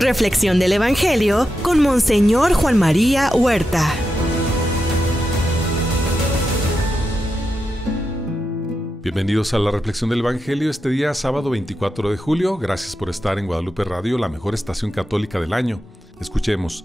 Reflexión del Evangelio con Monseñor Juan María Huerta. Bienvenidos a la Reflexión del Evangelio este día sábado 24 de julio. Gracias por estar en Guadalupe Radio, la mejor estación católica del año. Escuchemos.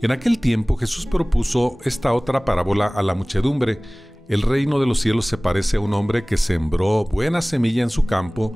En aquel tiempo Jesús propuso esta otra parábola a la muchedumbre. El reino de los cielos se parece a un hombre que sembró buena semilla en su campo,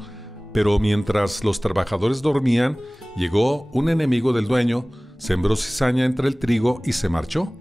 pero mientras los trabajadores dormían, llegó un enemigo del dueño, sembró cizaña entre el trigo y se marchó.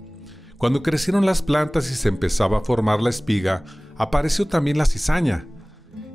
Cuando crecieron las plantas y se empezaba a formar la espiga, apareció también la cizaña.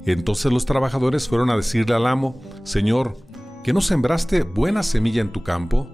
Entonces los trabajadores fueron a decirle al amo, Señor, ¿que no sembraste buena semilla en tu campo?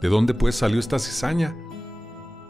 ¿De dónde pues salió esta cizaña?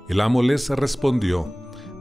El amo les respondió,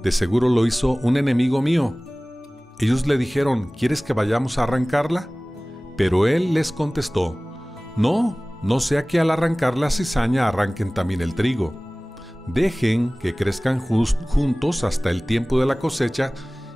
De seguro lo hizo un enemigo mío. Ellos le dijeron, ¿quieres que vayamos a arrancarla? Pero él les contestó, No, no sea que al arrancar la cizaña arranquen también el trigo. Dejen que crezcan juntos hasta el tiempo de la cosecha,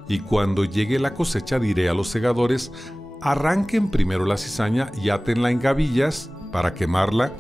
y cuando llegue la cosecha diré a los segadores, arranquen primero la cizaña y átenla en gavillas para quemarla,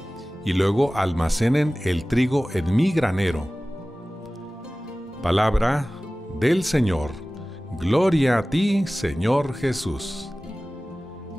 y luego almacenen el trigo en mi granero. Palabra del Señor. Gloria a ti, Señor Jesús.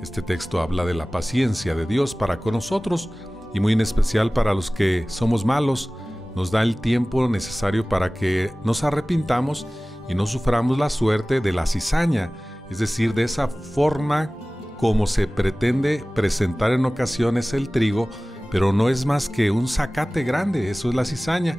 Este texto habla de la paciencia de Dios para con nosotros y muy en especial para los que somos malos. Nos da el tiempo necesario para que nos arrepintamos y no suframos la suerte de la cizaña, es decir, de esa forma como se pretende presentar en ocasiones el trigo, pero no es más que un zacate grande, eso es la cizaña.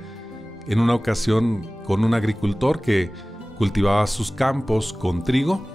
En una ocasión con un agricultor que cultivaba sus campos con trigo,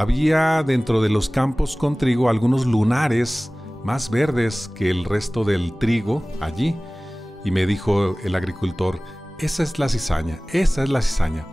había dentro de los campos con trigo algunos lunares más verdes que el resto del trigo allí. Y me dijo el agricultor, esa es la cizaña, esa es la cizaña.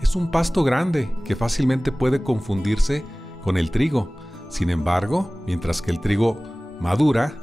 Es un pasto grande que fácilmente puede confundirse con el trigo. Sin embargo, mientras que el trigo madura,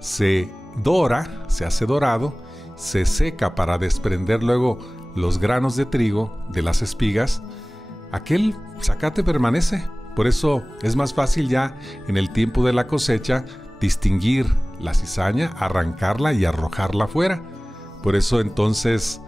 se dora, se hace dorado, se seca para desprender luego los granos de trigo de las espigas, aquel zacate permanece. Por eso es más fácil ya en el tiempo de la cosecha distinguir la cizaña, arrancarla y arrojarla fuera. Por eso entonces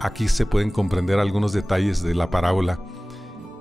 aquí se pueden comprender algunos detalles de la parábola.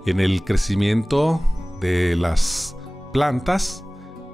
En el crecimiento de las plantas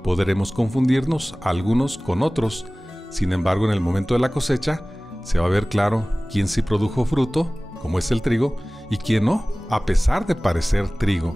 podremos confundirnos algunos con otros. Sin embargo, en el momento de la cosecha se va a ver claro quién sí produjo fruto, como es el trigo, y quién no, a pesar de parecer trigo.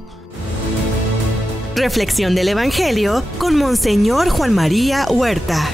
Reflexión del Evangelio con Monseñor Juan María Huerta.